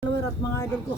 follower at mga idol ko.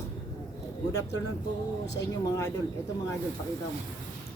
Good afternoon po sa inyo mga idol. Ito mga idol, pakita mo.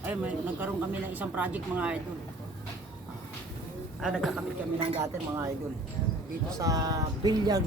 Ay, may, nagkaroon kami ng isang project mga idol. Ah, nagkakamit kami ng gutter mga idol. Dito sa Bilyag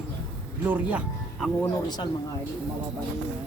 Gloria, ang Uno Rizal mga idol. Mababa rin yun.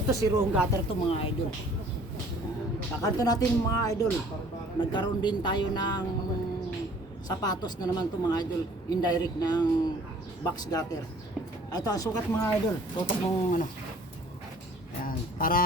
Ito si Ruhong Gutter to mga idol. Kakanto natin mga idol. Nagkaroon din tayo ng sapatos na naman to mga idol. Indirect ng box gutter. Ito ang sukat mga idol. Tutok ng ano. Yan. Para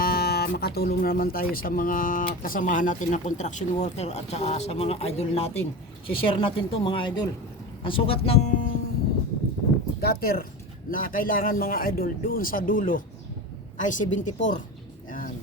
makatulong naman tayo sa mga kasamahan natin na construction worker at saka sa mga idol natin. Si-share natin to mga idol. Ang sukat ng gutter na kailangan mga idol doon sa dulo ay 74. Yan.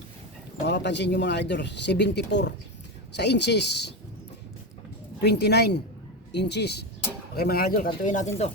Mapapansin nyo mga idol, 74. Sa inches, 29 inches. Okay mga idol, kantuin natin to.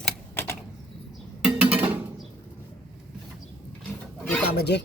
Kita ba, Jack?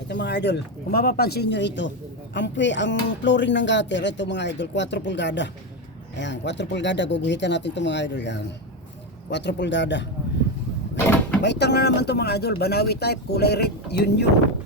Ito mga idol, kung mapapansin nyo ito, ang, ang flooring ng gutter, ito mga idol, 4 pulgada. Ayan, 4 pulgada, guguhitan natin ito mga idol. Yan. 4 pulgada. Baitang na naman ito mga idol, Banawi type, kulay red, yun yun.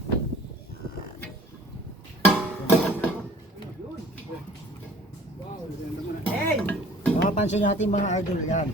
Mapapansin natin mga idol yan.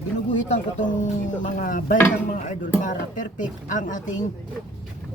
Ginuguhitan ko tong mga baitang mga idol para perfect ang ating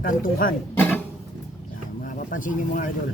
kantuhan. Yan, mapapansin niyo mga idol.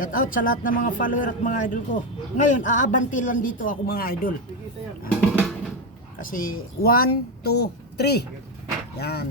Shout out sa lahat ng mga follower at mga idol ko. Ngayon, aabanti lang dito ako mga idol. Kasi 1, 2, 3. Yan.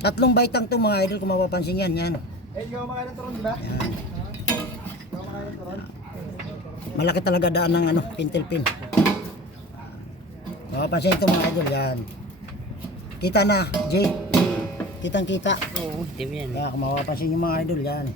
Tatlong baitang to mga idol kung mapapansin yan. Yan. Eh, yung mga turon, di ba? Yan. Mga turon. Malaki talaga daan ng ano, pintel pin. Mapapansin ito mga idol. Yan. Kita na, Jay. Kitang kita. Oo, di ba yan? Kaya kung mapapansin yung mga idol, yan.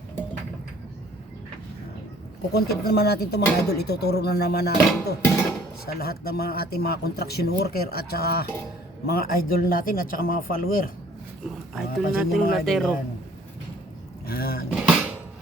Kukontent naman natin ito mga idol, ituturo na naman natin ito sa lahat ng mga ating mga construction worker at saka mga idol natin at saka mga follower. Idol natin latero. idol, yan. Yan.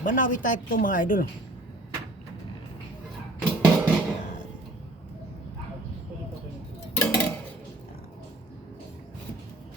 Banawi type to mga idol.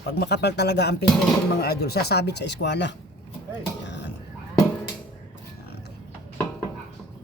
Pag makapal talaga ang pinto mga idol, sasabit sa eskwela. Yan.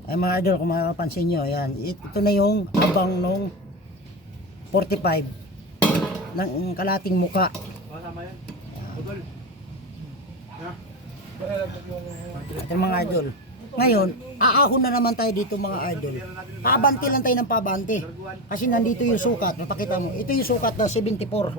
Ay mga idol, kung mapapansin nyo, yan. Ito na yung abang nung 45 ng kalating muka. Oh, tama yan. Budol. Ha? Ito mga idol. Ngayon, aahon na naman tayo dito mga idol. Pabanti lang tayo ng pabanti. Kasi nandito yung sukat. Napakita mo. Ito yung sukat na 74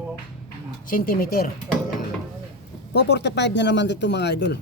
centimeter. 445 na naman dito mga idol.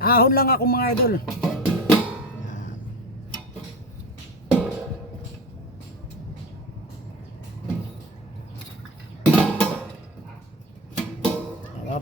Ahon lang ako mga idol.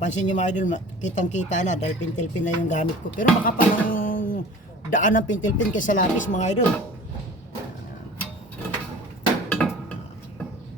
Mapapansin nyo mga idol, kitang-kita na dahil pintil-pin na yung gamit ko. Pero makapal ang daan ng pintil-pin kaysa lapis mga idol.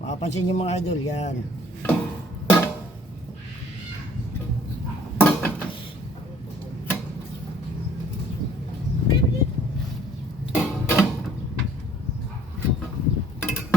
Mapapansin nyo mga idol, yan.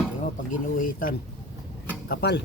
Ano, pag ginuhitan. Kapal.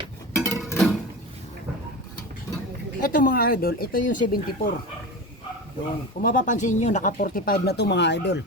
Ito mga idol, ito yung 74. Yung, kung mapapansin nyo, naka 45 na to mga idol.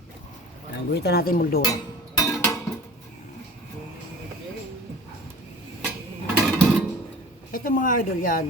Ayan, natin muldura. Ito mga idol yan.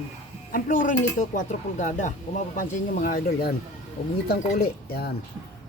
Ang flooring nito 4 pulgada. Kung mapapansin nyo mga idol yan. Uguhitan ko uli. Yan.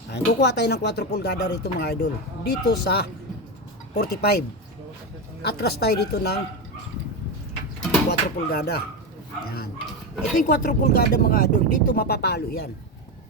Ayan, kukuha tayo ng 4 pulgada rito mga idol. Dito sa 45. Atras tayo dito ng 4 pulgada. Yan. Ito yung 4 pulgada mga idol. Dito mapapalo yan.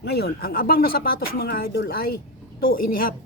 Ngayon, ang abang na sapatos mga idol ay 2 and a half.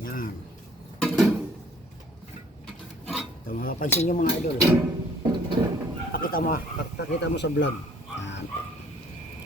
Yan. Ito mapapansin nyo mga idol. Pakita mo, pak- pakita mo sa vlog. Yan.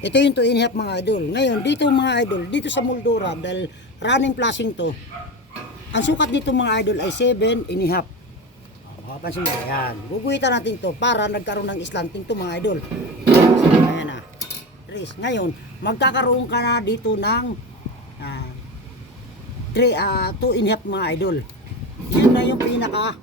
Ito yung 2 and a half mga idol. Ngayon, dito mga idol, dito sa Moldura, dahil running flashing to, ang sukat dito mga idol ay 7 and a half. Mapapansin nyo, yan. Guguhitan natin to para nagkaroon ng slanting to mga idol. Ayan. race. Ngayon, magkakaroon ka na dito ng ah, 3 ah 2 and half mga idol. Yun na yung pinaka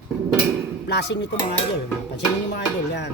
flashing nito mga idol. Pansinin niyo mga idol, yan.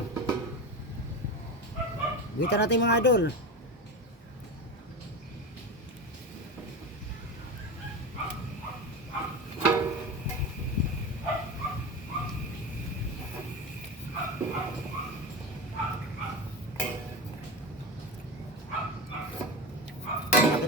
Wita natin mga idol.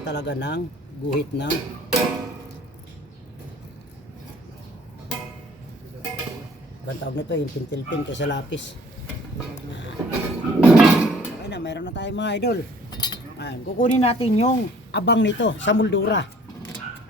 Talaga ng guhit ng Ang tawag nito yung pintil-pin kaysa lapis. Ayun na, mayroon na tayo mga idol. Ayan, kukunin natin yung abang nito sa muldura.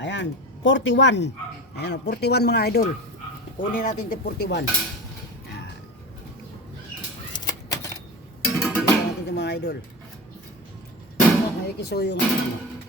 Ayan, 41. Ayan, 41 mga idol. Kunin natin yung 41. Ayan. Kunin natin yung mga idol. Nakikiso yung ano.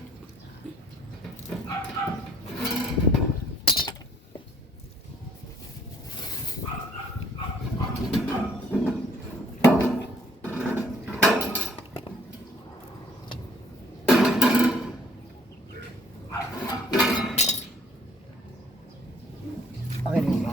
Okay na ba?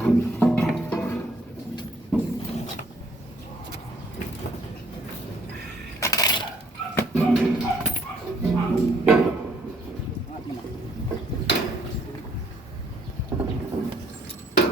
Angat mo na.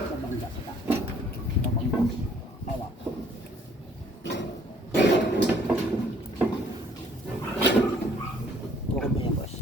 Babangga kita. Babangga. Hawak. Bukod mo yan, boss.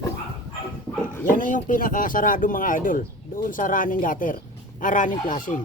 Yung pinakasarado mga idol. Doon sa running gutter. Ah, running flashing.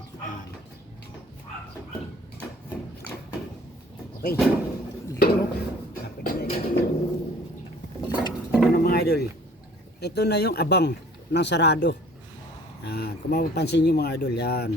Okay. Lapit na mga idol? Ito na yung abang ng sarado. Yan. Kung mapapansin nyo mga idol, yan.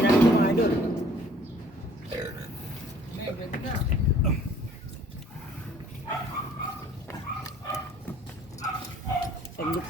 Natin mga idol.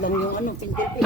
Lang yung ano, pintil-pin.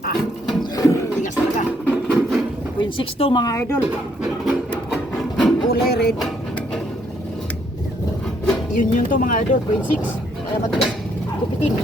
Ah, tigas talaga. Queen 6 to mga idol. Kulay red. Yun yun to mga idol, Queen 6. Kaya matigas. Kupitin.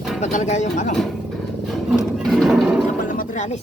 Iba talaga yung ano. Kapal na materialis.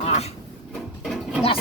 Ah. Gas.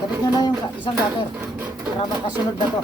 Kapit nyo na yung ka- isang gutter makasunod na to.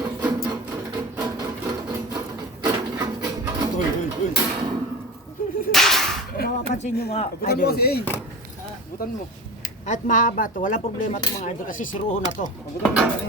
Uy, uy, uy. Mapapansin nyo mga Butan mo idol, kasi eh. Butan mo. at mahaba to, walang problema to mga idol kasi siruho na to. Butan mo kasi.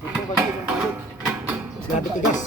Butan kasi ng balot. Grabe tigas.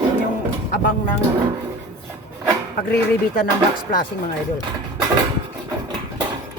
Yan yung abang ng pagre-rebitan ng box flashing mga idol.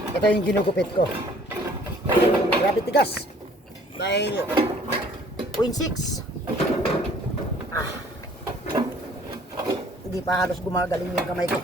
Ito yung ginugupit ko. Grabe tigas. Dahil 0.6. Ah. Hindi pa halos gumagaling yung kamay ko.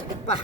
Sakit pa.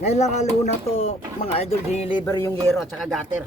Ngayon lang aluna to mga idol diniliver yung gero at saka gutter.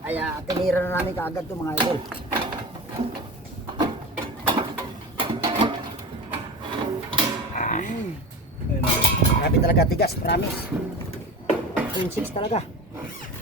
Kaya tinira na namin kaagad to mga idol. Grabe talaga tigas, promise. 26 talaga.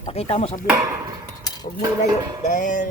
Pakita mo sa vlog. Huwag mo ilayo dahil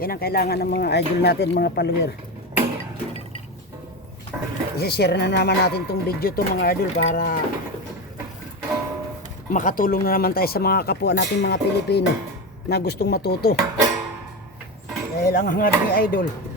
yan ang kailangan ng mga idol natin, mga follower. Isishare na naman natin tong video to mga idol para makatulong na naman tayo sa mga kapwa natin mga Pilipino na gustong matuto. Dahil ang hangad ni idol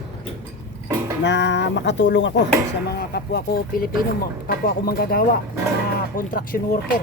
na makatulong ako sa mga kapwa ko Pilipino, kapwa ko manggagawa, mga construction worker.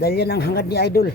Dahil yan ang hangad ni idol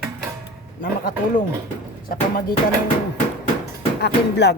na makatulong sa pamagitan ng aking vlog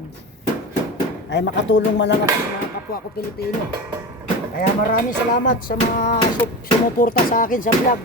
ay makatulong man lang ako sa mga kapwa ko Pilipino. Kaya maraming salamat sa mga su- sumuporta sa akin sa vlog.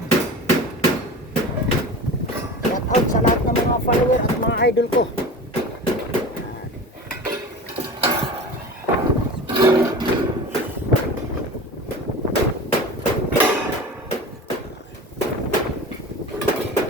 Shout out sa lahat ng mga follower at mga idol ko.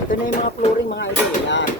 Ito na yung mga flooring mga idol. Yan.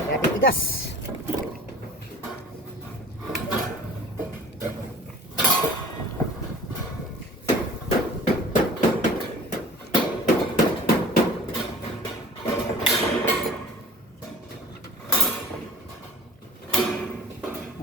Kaya titigas.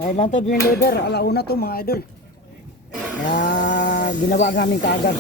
Ngayon lang to deliver, alauna to mga idol. Kaya ginawa namin kaagad.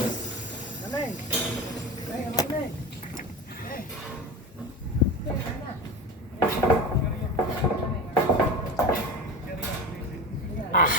Ah,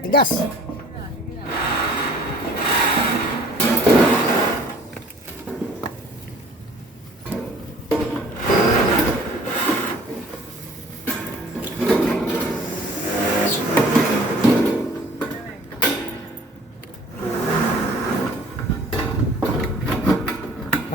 tigas.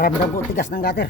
Ramdam ko tigas ng gutter.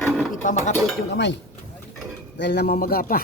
Hindi pa makapit yung kamay. Dahil namamaga pa.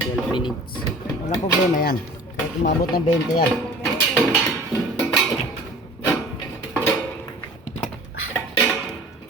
Twelve minutes. Wala problema yan. Kahit umabot ng 20 yan.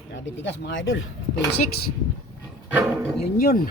Grabe tigas mga idol. 26. Yun.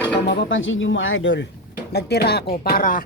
Kung mapapansin nyo mga idol, nagtira ako para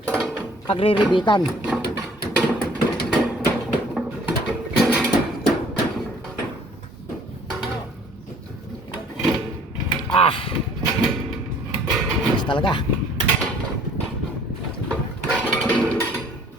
pagre-rebitan. Ah. Yes talaga.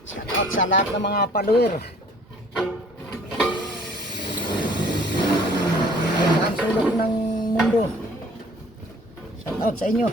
Shout out sa lahat ng mga. Ay, ang sulok ng mundo. Shout out sa inyo.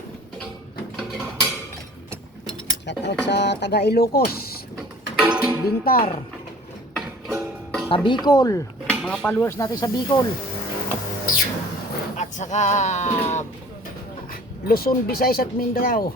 Shout out sa taga Ilocos. Bintar. Sa Bicol. Mga followers natin sa Bicol at saka Luzon, Visayas at Mindanao.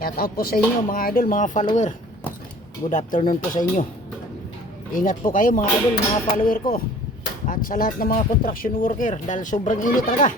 Shout out po sa inyo mga idol, mga follower. Good afternoon po sa inyo. Ingat po kayo mga idol, mga follower ko. At sa lahat ng mga construction worker dahil sobrang init talaga.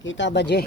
Kita ba, Jay?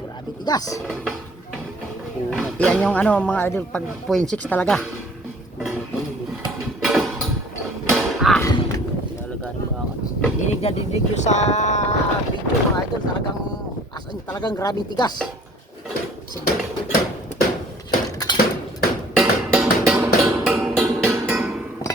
Grabe tigas. Yan yung ano mga idol pag 0.6 talaga. Ah, Lalagarin mo ako. dinig na dinig yung sa video mga idol talagang as in, talagang grabe tigas. Sige.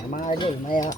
Mga idol, may ah,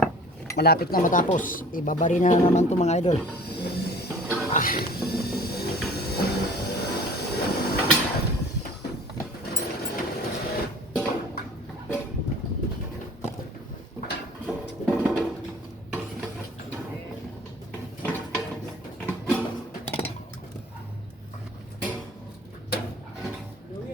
malapit na matapos. Ibabari na naman to mga idol. Grabe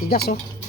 tigas oh.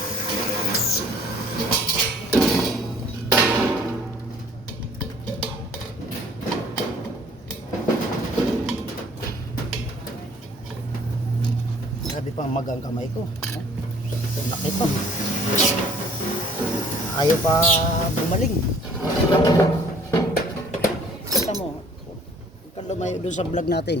Lumayo doon sa vlog natin.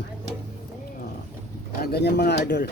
Oh, ah, ganyan mga idol.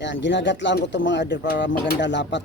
Yan, ginagatlaan ko itong mga idol para maganda lapat.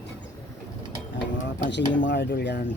Uh, pansin yung mga idol yan.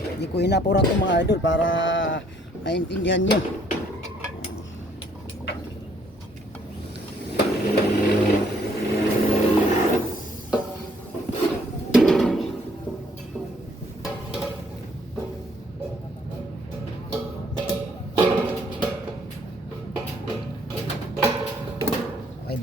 Hindi ko hinapura itong mga idol para maintindihan nyo.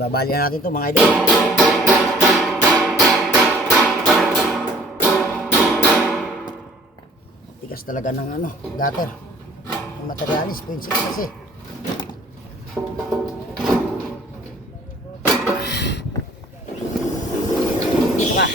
Babalian natin to mga idol. Tigas talaga ng ano, gutter. Yung materialis, point kasi. Diba?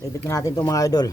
Libit na natin itong mga idol.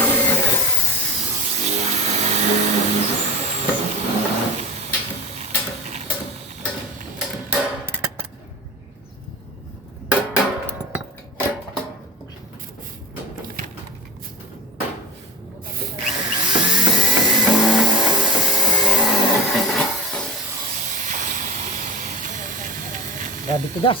Grabe tigas.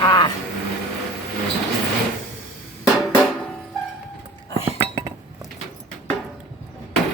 Ah. Ay.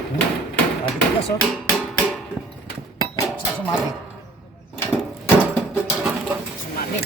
Hmm, Grabe tigas oh. Sa sumabit. Sumabit.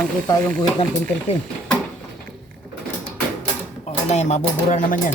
Kitang kita yung guhit ng pintel pin. Okay na yan, mabubura naman yan.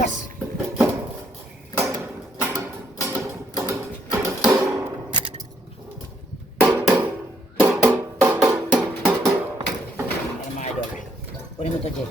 Yes. Ayan mga idol. Kunin mo to, Jay.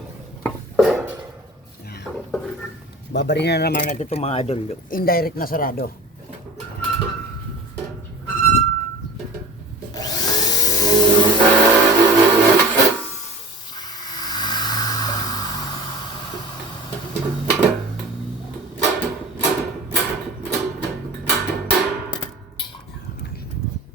Babari na naman natin itong mga idol. Indirect na sarado.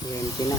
Twenty na.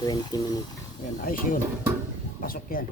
Twenty minutes. Yan, ayos yun. Pasok yan.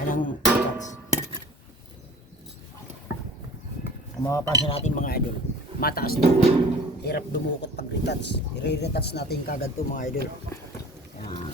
Yan ang touch. Ang mapapansin natin mga idol, mataas na. Hirap dumukot pag retouch. I-retouch natin kagad to mga idol. Yan.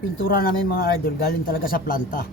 Pintura namin mga idol, galing talaga sa planta.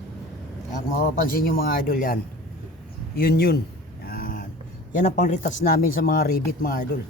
Kaya kung mapapansin nyo mga idol yan, yun yun. Yan. Yan ang pang retouch namin sa mga rivet mga idol.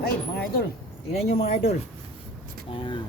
Okay mga idol, tingnan nyo mga idol. Yan.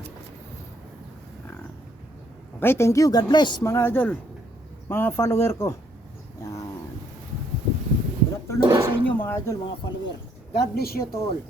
Okay, thank you. God bless mga idol. Mga follower ko. Yan. Good afternoon sa inyo mga idol, mga follower. God bless you to all.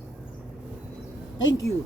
Thank you.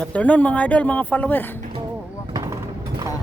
Good afternoon mga idol, mga follower. Ah,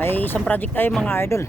may isang project tayo mga idol.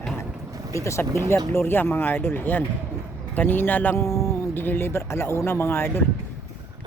Ah, dito sa Villa Gloria mga idol. Yan. Kanina lang dineliver alauna mga idol.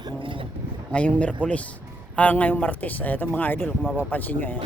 Ah, ngayong Merkulis. Ah, ngayong Martes. Ito mga idol, kung mapapansin nyo. Ayan.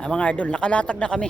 Ah, mga idol, nakalatag na kami.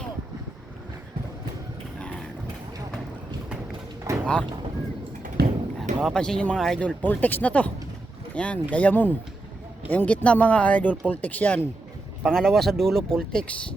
Ah. Ah, mapapansin nyo mga idol, full text na to. Yan, diamond. Yung gitna mga idol, full text yan. Pangalawa sa dulo, full text.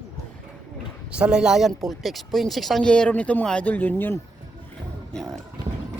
Sa laylayan, full text. 0.6 ang yero nito mga idol, yun yun.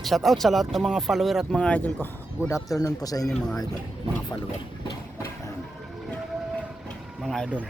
Shout out sa lahat ng mga follower at mga idol ko. Good afternoon po sa inyo mga idol, mga follower. Yan. Mga idol.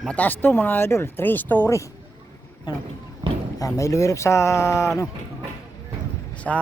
Mataas to mga idol, 3 story. Ano? Yan, may luwirip sa ano, sa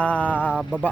baba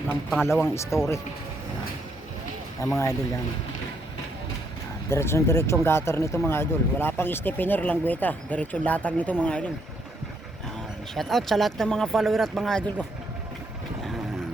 ng pangalawang story. Ang mga idol yan. Diretsong diretsong gutter nito mga idol. Wala pang stepiner lang guweta. Diretsong latag nito mga idol. Yan. Shout out sa lahat ng mga follower at mga idol ko. Yan.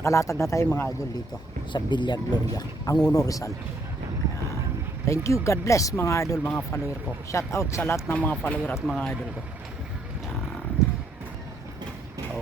Nakalatag na tayo mga idol dito sa Villa Gloria. Anguno Rizal. Yan. Thank you. God bless mga idol, mga follower ko. Shout out sa lahat ng mga follower at mga idol ko.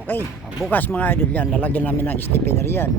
Okay, bukas mga idol yan, lalagyan namin ng stepiner yan.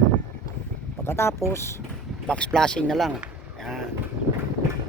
Pagkatapos, box flashing na lang. Yan.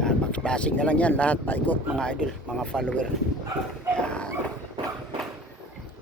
yan box flashing na lang yan, lahat paikot mga idol, mga follower. Yan.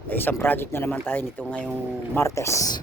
May isang project na naman tayo nito ngayong Martes.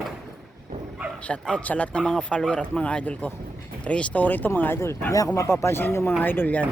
Shout out sa lahat ng mga follower at mga idol ko. Three story to mga idol. Yan, kung mapapansin nyo mga idol yan.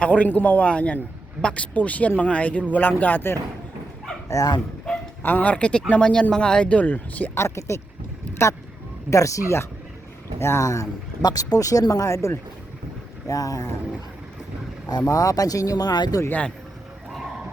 Ako rin gumawa yan. Box pulse yan mga idol, walang gutter. Ayan. Ang architect naman yan mga idol, si architect Kat Garcia. Yan. Box pulse yan mga idol. Yan. Ah, makapansin nyo mga idol, yan.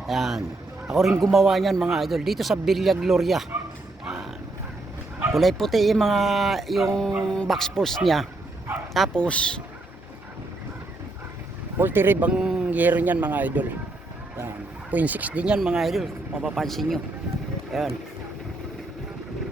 Yan. Ako rin gumawa niyan mga idol dito sa Villa Gloria. Yan. Kulay puti yung mga yung box pulse niya. Tapos multi rib ang yero niyan mga idol. Yan. 0.6 din yan mga idol. Mapapansin nyo. Yan.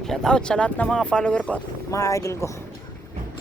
Shout out sa lahat ng mga follower ko at mga idol ko.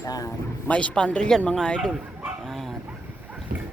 Yan. May spandrel yan mga idol. Yan.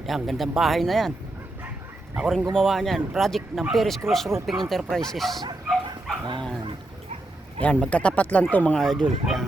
Yan, gandang bahay na yan. Ako rin gumawa niyan. Project ng Paris Cruz Roofing Enterprises. Yan. Yan, magkatapat lang to mga idol. Yan.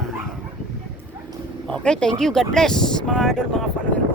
Okay, thank you. God bless mga idol, mga follower ko.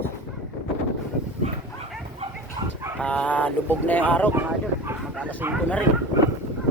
Ah, lubog na yung araw mga idol. Mag-alasin ko na rin.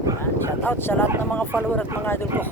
Yan, shout out sa lahat ng mga follower at mga idol ko.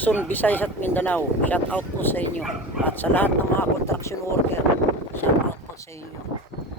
Luzon, Visayas at Mindanao. Shout out po sa inyo. At sa lahat ng mga construction worker. Shout out po sa inyo.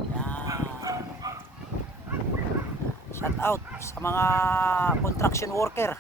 Yan. Shout out sa mga construction worker.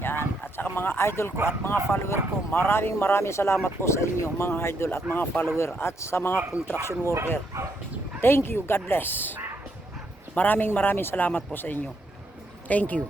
Yan. At sa mga idol ko at mga follower ko. Maraming maraming salamat po sa inyo mga idol at mga follower at sa mga construction worker. Thank you. God bless. Maraming maraming salamat po sa inyo. Thank you.